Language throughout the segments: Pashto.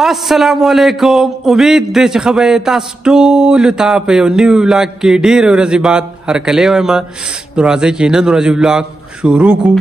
السلام علیکم امید دی چې خبر تاسو ټول ته په یو نیو ولاګ کې ډیر ورځې بعد هر کله وایم نو راځي چې نن ورځې ولاګ شروع کو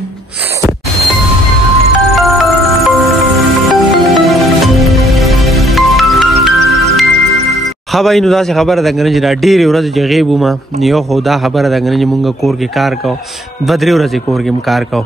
خبر نو داسې خبره ده کنه چې دا ډېرې ورځې چې غیب وم یو خو دا خبره ده کنه چې مونږ کور کې کار کوو دوه درې ورځې کور کې هم کار کوو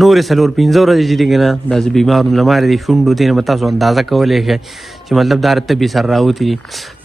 نورې څلور پنځه ورځې چې دي که نه دا زه بیمار وم زما د شونډو دې نه به تاسو اندازه کولی شئ چې مطلب دا تبې سره راوتي دي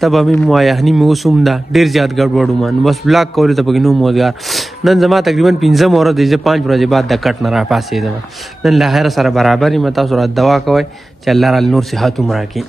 تبه مې هم وایه یعنې مې اوس هم ده ډېر زیات ګډوډ وم نو بس بلاک کولو ته پکې نه وم وزګار نن زما تقریبا پنځم ورځ دی زه پنځ ورځې بعد د کټ نه راپاسېدم نن له هر سره برابر یم تاسو را دوا کوئ چې الله را نور صحت عمر کې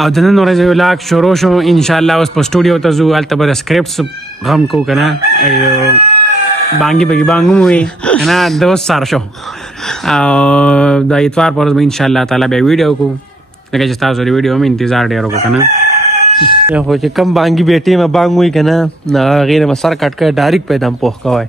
او د نن ورځې ولاګ شروع شو ان شاء الله اوس په سټوډیو ته ځو هلته به د سکرپټس غم کو که نه بانګي بګي بانګ مو وي نه د اوس سار شو او د اتوار پر ورځ به ان شاء الله تعالی به ویډیو کو لکه چې تاسو د ویډیو مې انتظار ډېر وکړو که نه یا خو چې کم بانګي بیټې مې بانګ وي که نه نه غیر مې سر کټ کړی ډاریک په دم پوه کوی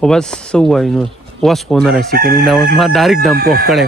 خو بس څه ووایو نو وس خو نه رسي که نه دا اوس ما ډاریک دم پوه کړی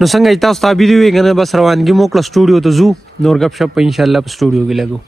نو څنګه تاسو تعبیر وی کنه بس روانګي مو کله سټوډیو ته زو نور غب شپ ان شاء الله په سټوډیو کې لګو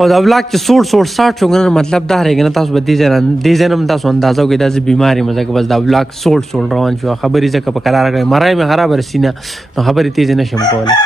او دا بلاک چې سوټ سوټ ساټ شو کنه مطلب دا رہی کنه تاسو به دې ځان دې ځان هم تاسو اندازو کې داسې بیماری مزه کې بس دا بلاک سوټ سوټ روان شو خبرې ځکه په قرار راغی مرای مې خراب رسینه نو خبرې تیز نه شم کوله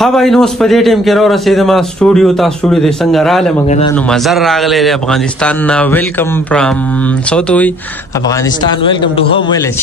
ها بای نو په دې ټیم کې را رسیدم سټوډیو تا سټوډیو دې څنګه رااله مګنه نو مزر راغله افغانستان نا ویلکم فرام سوتوي افغانستان ویلکم ټو هوم ویلج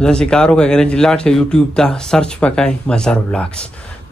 نو سی کارو کا کنه چې لاړ شي یوټیوب ته سرچ پکای مزار ولاګز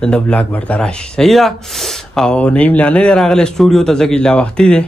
نن د ولاګ ورته راشي صحیح ده او نیم لانه راغله سټوډیو ته ځګی لا وخت دی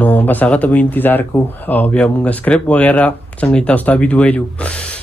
نو بس هغه ته به انتظار کو او بیا موږ سکرپټ وغیرہ څنګه تاسو ته ویډیو ویلو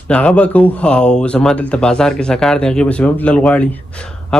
هغه به کو او زما دلته بازار کې سکار دی هغه به سم تل غواړي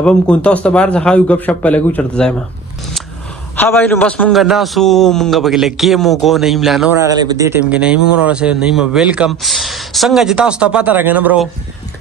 اب هم کون تاسو ته بار ځخه یو غب شپ لګو چرته ځای ما ها وای نو بس مونږ ناسو مونږ به لکه مو کو نه ایملا نور راغلی په دې ټیم کې نه ایم مور سره نه ایم ویلکم څنګه چې تاسو ته پته راغنه برو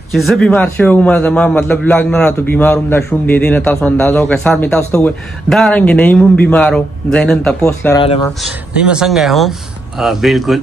چې زه بیمار شوم ما زما مطلب لاګ نه راته بیماروم دا شون دې نه تاسو اندازو که سار می تاسو ته دا رنګ نه ایم بیمارو زینن ته پوس لراله ما نه ما څنګه هو بالکل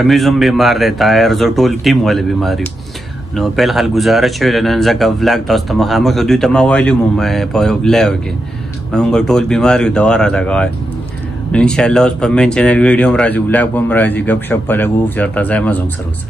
رمیزم بیمار دی تایر زو ټول ټیم ول بیماری نو پیل خل گزاره شوی د نن ځکه ولاګ تاسو ته مخامخ شو دوی ته ما ویلي مو مې په لایو کې موږ ټول بیمار یو دوا راته کوی نو ان شاء الله اوس په مین چینل ویډیو هم راځي ولاګ هم راځي غب شپ په لګو چرته ځای ما زم سره وسه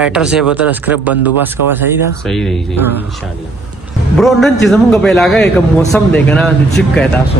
رائټر صاحب تر سکرپټ بندوبست کوه صحیح ده صحیح دی ان شاء الله برو نن چې زمونږ په علاقه کې کوم موسم دی کنه نو چیک کای تاسو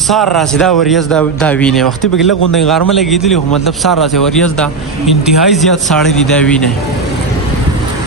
سار راځي دا وریځ دا دا وینه وخت به لږ غونډه غرمه لګیدلی خو مطلب سار راځي وریځ دا انتهایی زیات ساړی دی دا وینه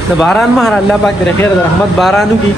د باران مهر الله پاک در خیر رحمت بارانو کی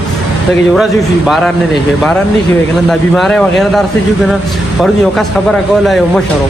دغه یو ورځ شي باران نه دی باران نه شي کنه د بیماری و غیره درسې جو کنه پرون یو کس خبره کوله یو مشرو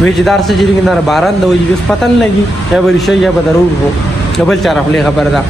وی چې درسې جوړ کنه باران د وجې پتن لګي یا به ریشه یا به ضرور وو د بل چاره خلې خبره ده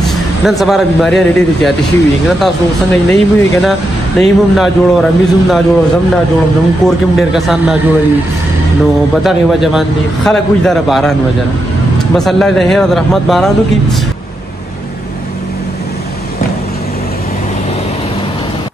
نن سبا را بیماریاں ډېرې زیاتې شوي دي نه تاسو څنګه نه یې موي کنه نه یې موم نه جوړو رمیزم نه جوړو زم نه جوړو نو کور کې ډېر کسان نه جوړي نو په دغه وجه باندې خلک وځ دره باران وجه بس الله دې هر رحمت بارانو کې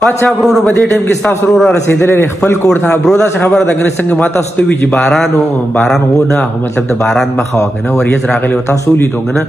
اچھا برونو په دې ټیم کې تاسو ورو را رسیدلې خپل کور ته برو دا خبره د غنې څنګه ما تاسو ته وی چې باران او باران وو نه هو مطلب د باران مخه وکنه وریځ راغلی او تاسو لیدو غنه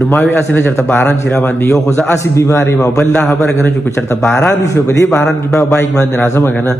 نو ما وی اسنه چرته باران چې را باندې یو خو زه اسی بیماری ما بل دا خبره غنه چې چرته باران شو په دې باران کې به بایک باندې راځم غنه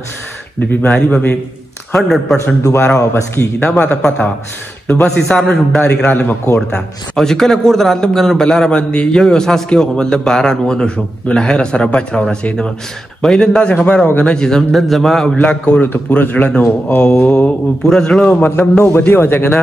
د بیماری به 100% دوباره واپس کیږي دا ماته پته وه نو بس ایثار نه شوم ډایرک رالم کور ته او چې کله کور ته راتلم کنه بل لاره باندې یو یو ساس کې خو مطلب باران و نه شو نو له خیره سره بچ را ورسېدم مې نن داسې خبره وګنه چې زم نن زما ولاګ کولو ته پوره زړه نه او پوره زړه مطلب نو بدی وځه کنه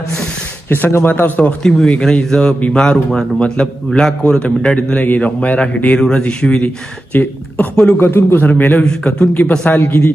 چې څنګه ما تاسو ته وختي مې وګنه زه بیمار وم نو مطلب ولاګ کولو ته مې ډډ نه لګي نو مې را ډېر ورځې شوې دي چې خپل کتونکو سره ملو شي کتونکو په سال کې دي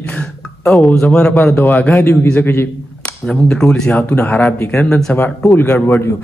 او زموږ لپاره دواګانې دي وګي ځکه چې زموږ د ټول صحتونه خراب دي کنه نن سبا ټول ګډوډ یو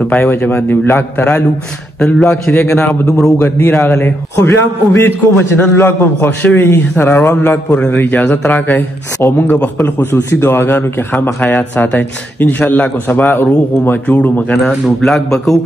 نو پای وجه باندې ولاګ ترالو نن ولاګ چې دغه نه بدوم رو غدنی راغله خو بیا امید کوم چې نن ولاګ بم خوښ شوی تر روان ولاګ پورې اجازه تراکای او موږ په خپل خصوصي دواګانو کې خامخا یاد ساتای ان شاء الله کو سبا روغ ما جوړو مګنا نو ولاګ بکو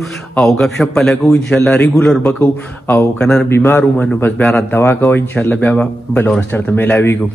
او غب شپ په لګو ان شاء الله ریګولر بکو او کنه بیمار وم نو بس بیا را دوا کو ان شاء الله بیا بل ورځ چرته ملاویږو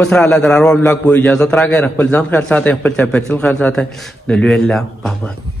وسره الله درارو املاک په اجازه تراګه خپل ځان خیال ساته خپل چا پېچل خیال ساته د لوی الله په امان